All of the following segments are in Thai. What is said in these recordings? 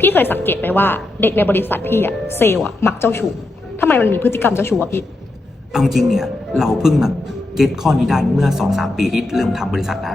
พี่เคยสังเกตไหมว่าเด็กในบริษัทพี่อะเซลล์อะมักเจ้าชู้ทำไมมันมีพฤติกรรมเจ้าชู้อะพี่ เอาจริงเนี่ย เราเพิ่งมาเก็ตข้อนี้ได้เมื่อ2อสปีที่เริ่มทำบริษัทนะ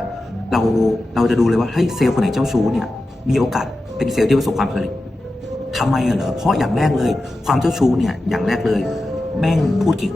เราเราจะดูเลยว่าเฮ้ยเซลล์คนไหนเจ้าชู้เนี่ยมีโอกาสเป็นเซลล์ที่ประสบความสำเร็จทำไมอะเหรอเพราะอย่างแรกเลย ความเจ้าชู้เนี่ยอย่างแรกเลย แม่งพูดเก่ง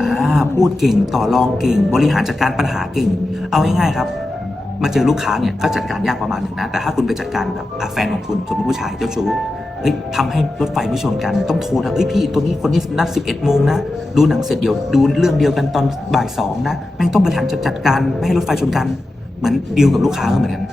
อ่าพูดเก่งต่อรองเก่ง บริหารจัดการปัญหาเก่ง เอาง่ายๆครับ มาเจอลูกค้าเนี่ยก็จัดการยากประมาณหนึ่งนะ แต่ถ้าคุณไปจัดการแบบแฟนของคุณสมมติผู้ชายเจ้าชู้เฮ้ยทำให้รถไฟไม่ชนกันต้องโทรนะเอ้ยพี่ตัวนี้คนนี้นัด 11 โมงนะ ดูหนังเสร็จเดี๋ยวดูเรื่องเดียวกันตอนบ่ายสองนะแม่งต้องบริหารจัดจัดการไม่ให้รถไฟชนกัน เหมือนดีลกับลูกค้าก็เหมือนกัน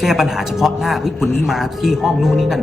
แก้ปัญหาเฉพาะหน้าเฮ้ยคนนี้มาที่ห้องนู่นนี่นั่น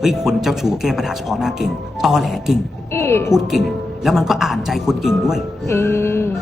เฮ้ยคนเจ้าชู้แก้ปัญหาเฉพาะหน้าเก่งตอแหลเก่งพูดเก่ง แล้วมันก็อ่านใจคนเก่งด้วย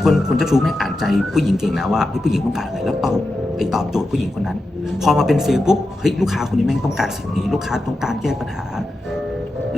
คนคนเจ้าชู้แม่งอ่านใจผู้หญิงเก่งนะว่าเฮ้ยผู้หญิงต้องการอะไรแล้วตอบไปตอบโจทย์ผู้หญิงคนนั้น พอมาเป็นเซลล์ปุ๊บเฮ้ยลูกค้าคนนี้แม่งต้องการสิ่งนี้ ลูกค้าต้องการแก้ปัญหา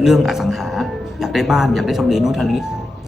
เรื่องอสังหา อยากได้บ้านอยากได้ทำเลนู่นทำนี้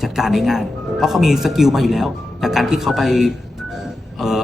จัดการได้ง่าย เพราะเขามีสกิลมาอยู่แล้ว จากการที่เขาไปเอ่อ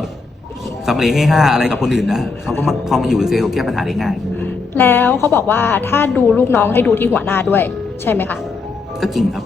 สำเร็จให้ห้าอะไรกับคนอื่นนะเขาก็มาพอมาอยู่ในเซลล์แก้ปัญหาได้ง่าย แล้วเขาบอกว่าถ้าดูลูกน้องให้ดูที่หัวหน้าด้วย ใช่ไหมคะก็จริงครับ